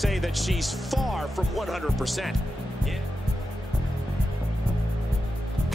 say that she's far from 100%. Yeah.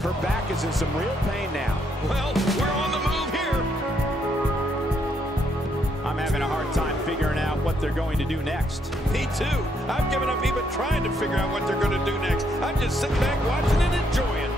Her back is in some real pain now. Well, we're on the move here. I'm having a hard time figuring out what they're going to do next. Me too. I've given up even trying to figure out what they're going to do next. I'm just sitting back watching and enjoying.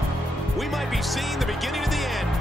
We might be seeing the beginning of the end.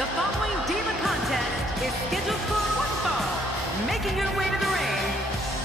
The following Diva contest is scheduled for one fall. Making her way to the ring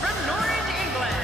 from Norwich, England,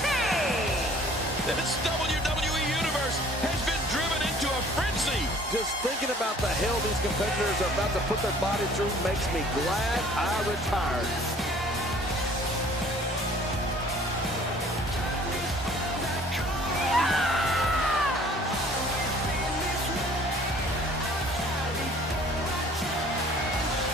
Paige! This WWE Universe has been driven into a frenzy. Just thinking about the hell these competitors are about to put their body through makes me glad I retired.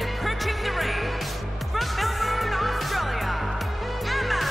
And approaching the ring from Melbourne, Australia, Emma!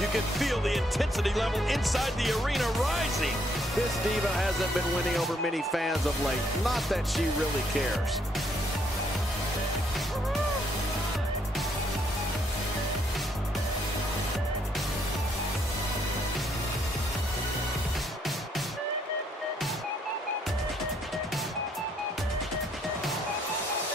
You can feel the intensity level inside the arena rising. This diva hasn't been winning over many fans of late. Not that she really cares.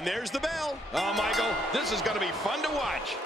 And there's the bell. Oh, Michael, this is going to be fun to watch.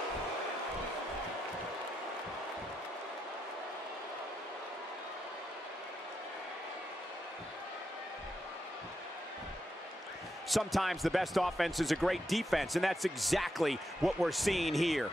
Sometimes the best offense is a great defense, and that's exactly what we're seeing here.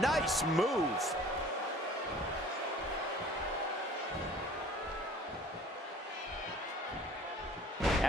Nice move.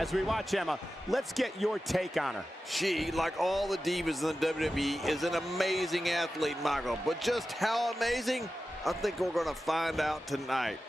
As we watch Emma, let's get your take on her. She, like all the divas in the WWE, is an amazing athlete, Michael. But just how amazing, I think we're going to find out tonight.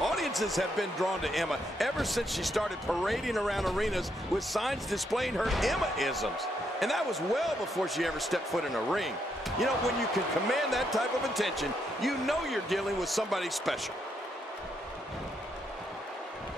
Audiences have been drawn to Emma ever since she started parading around arenas with signs displaying her Emma-isms. And that was well before she ever stepped foot in a ring. You know, when you can command that type of attention, you know you're dealing with somebody special.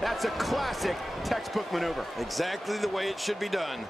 That's a classic textbook maneuver. Exactly the way it should be done.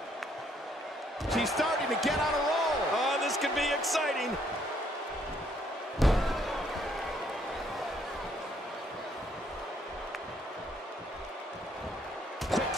She's starting to get on a roll. Oh, this could be exciting.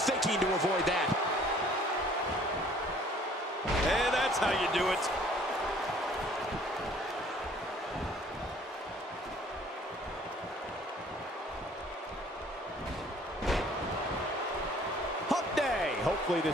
Thinking to avoid that. And that's how you do it.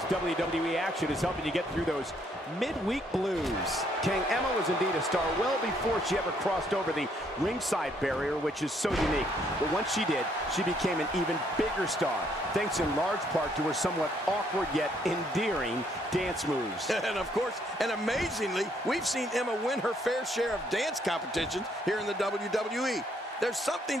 WWE action is helping you get through those midweek blues. King Emma was indeed a star well before she ever crossed over the ringside barrier, which is so unique. But once she did, she became an even bigger star, thanks in large part to her somewhat awkward yet endearing dance moves. And of course, and amazingly, we've seen Emma win her fair share of dance competitions here in the WWE. There's something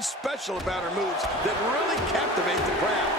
special about her moves that really captivate the crowd.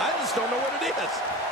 I just don't know what it is.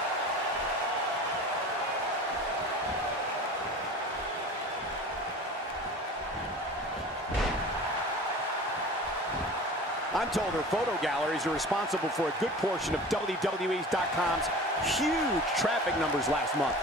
I'm told her photo galleries are responsible for a good portion of WWE's.com's huge traffic numbers last month.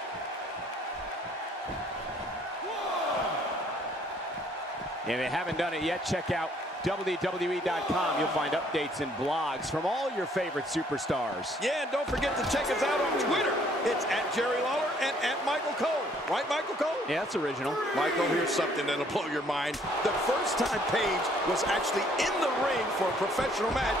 If you haven't done it yet, check out WWE.com. You'll find updates and blogs from all your favorite superstars. Yeah, and don't forget to check us out on Twitter. It's at Jerry Lawler and at Michael Cole. Right, Michael Cole? Yeah, that's original. Michael, here's something that'll blow your mind. The first time Paige was actually in the ring for a professional match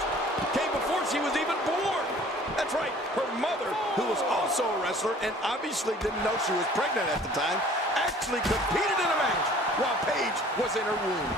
came before she was even born. That's right, her mother, who was also a wrestler and obviously didn't know she was pregnant at the time, actually competed in a match while Paige was in her womb.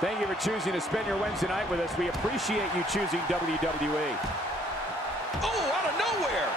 Thank you for choosing to spend your Wednesday night with us. We appreciate you choosing WWE. Oh, out of nowhere.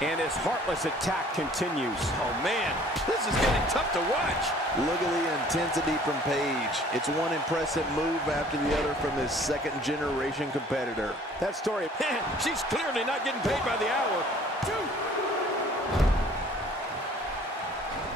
And his heartless attack continues. Oh, man, this is getting tough to watch. Look at the intensity from Paige. It's one impressive move after the other from his second generation competitor. That story. man, She's clearly not getting paid by the hour.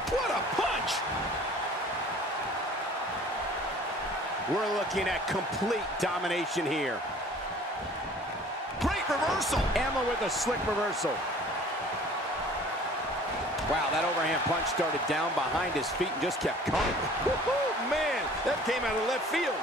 What a punch! We're looking at complete domination here. Great reversal. Emma with a slick reversal. Wow, that overhand punch started down behind his feet and just kept coming. Man, that came out of left field.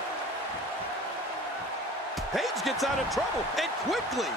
Paige gets out of trouble, and quickly.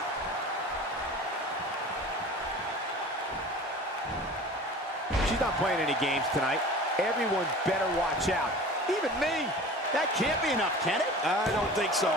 She's not playing any games tonight. Everyone better watch out. Even me. That can't be enough, can it? I don't think so.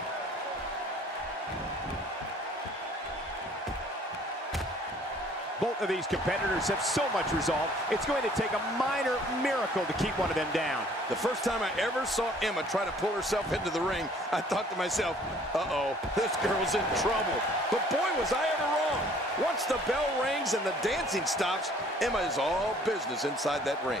Both of these competitors have so much resolve, it's going to take a minor miracle to keep one of them down. The first time I ever saw Emma try to pull herself into the ring, I thought to myself, uh-oh, this girl's in trouble. But boy, was I ever wrong. Once the bell rings and the dancing stops, Emma is all business inside that ring.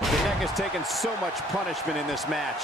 The neck has taken so much punishment in this match.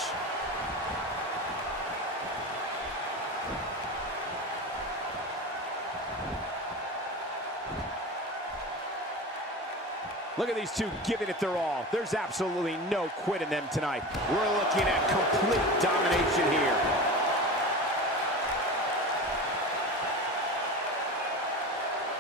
Look at these two giving it their all. There's absolutely no quit in them tonight. We're looking at complete domination here.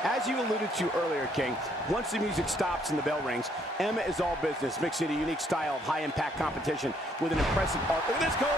As you alluded to earlier, King, once the music stops and the bell rings, Emma is all business, mixing a unique style of high-impact competition with an impressive arc. Look at this goal.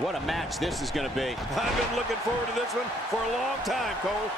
What a match this is going to be. I've been looking forward to this one for a long time, Cole.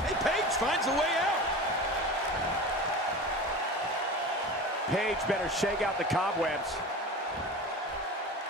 Hey, Paige finds a way out. Paige better shake out the cobwebs.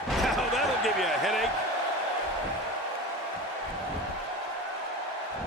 Now oh, that'll give you a headache.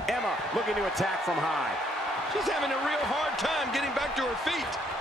Emma looking to attack from high. She's having a real hard time getting back to her feet.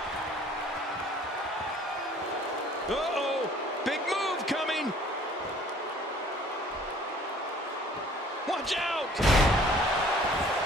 Uh-oh, big move coming. Watch out.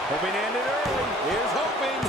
Hoping to end it early. Here's hoping.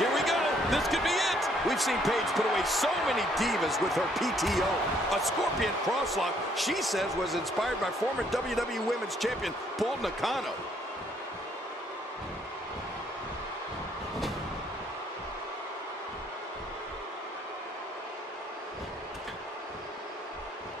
Here we go. This could be it. We've seen Paige put away so many divas with her PTO. A scorpion crosslock, she says, was inspired by former WWE Women's Champion Bull Nakano.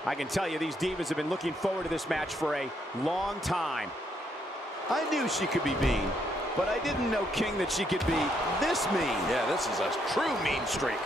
I can tell you these divas have been looking forward to this match for a long time. I knew she could be mean, but I didn't know, King, that she could be this mean. Yeah, this is a true mean streak.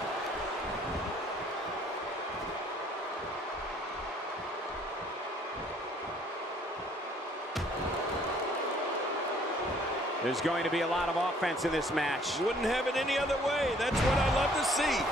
There's going to be a lot of offense in this match. Wouldn't have it any other way. That's what I love to see.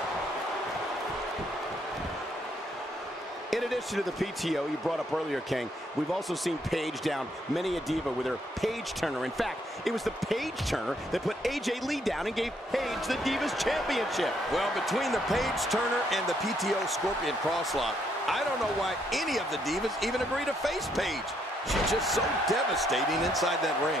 In addition to the PTO you brought up earlier, King, we've also seen Paige down many a diva with her Paige Turner. In fact, it was the Paige Turner that put AJ Lee down and gave Paige the Divas Championship. Well, between the Paige Turner and the PTO Scorpion crosslock, I don't know why any of the divas even agree to face Paige. She's just so devastating inside that ring.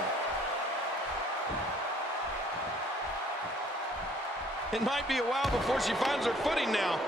It might be a while before she finds her footing now.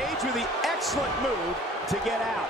Paige with the excellent move to get out.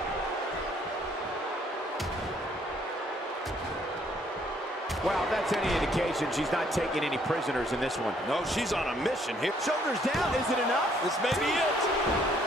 Well, if that's any indication, she's not taking any prisoners in this one. No, she's on a mission here. Shoulders down, is it enough? This may be it.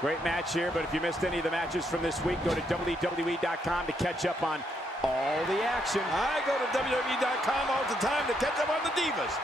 Great match here, but if you missed any of the matches from this week, go to WWE.com to catch up on all the action. I go to WWE.com all the time to catch up on the Divas.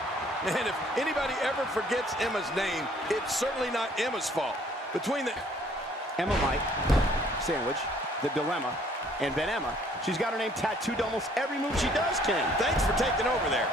And if anybody ever forgets Emma's name, it's certainly not Emma's fault. Between the... Emma Mike, Sandwich, The Dilemma, and Ben Emma, she's got her name tattooed almost every move she does, King. Thanks for taking over there.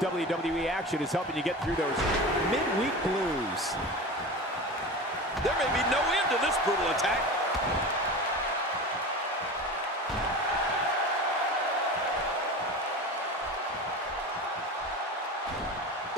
WWE action is helping you get through those midweek blues. There may be no end to this brutal attack.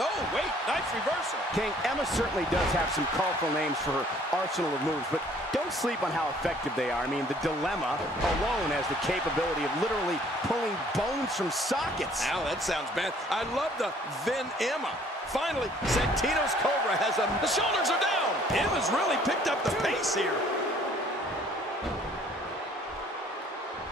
Oh, wait, nice reversal. King, Emma certainly does have some colorful names for her arsenal of moves, but don't sleep on how effective they are. I mean, the Dilemma alone has the capability of literally pulling bones from sockets. Now that sounds bad. I love the Vin Emma. Finally, Santino's Cobra has a... The shoulders are down. Emma's really picked up the pace here.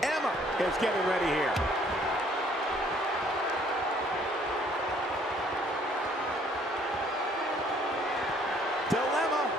Emma is getting ready here. Dilemma.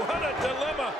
What a dilemma.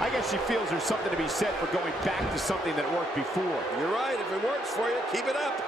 I guess she feels there's something to be said for going back to something that worked before. You're right. If it works for you, keep it up.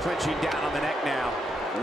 Clinching down on the neck now.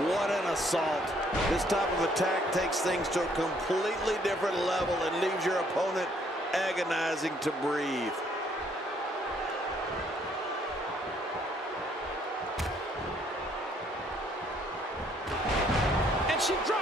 What an assault. This type of attack takes things to a completely different level and leaves your opponent agonizing to breathe.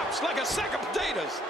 Drops like a sack of potatoes.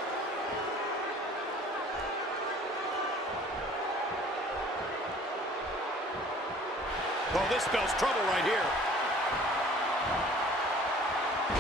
Oh, this spells trouble right here.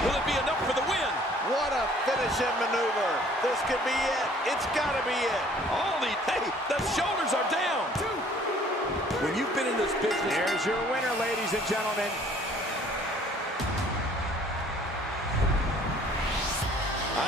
Will it be enough for the win? What a finishing maneuver. This could be it. It's got to be it. Holy, hey, the shoulders are down. When you've been in this business, Here's your winner, ladies and gentlemen.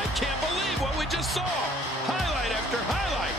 I can't believe what we just saw. Highlight after highlight.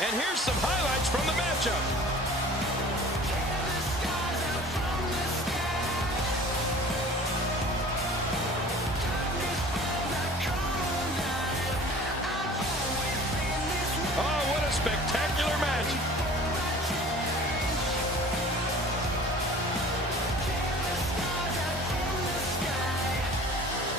And here's some highlights from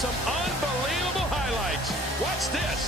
some unbelievable highlights. Watch this.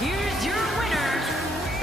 Here's your winner,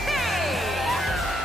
Paige!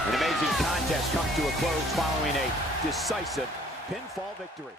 An amazing contest comes to a close following a decisive pinfall victory.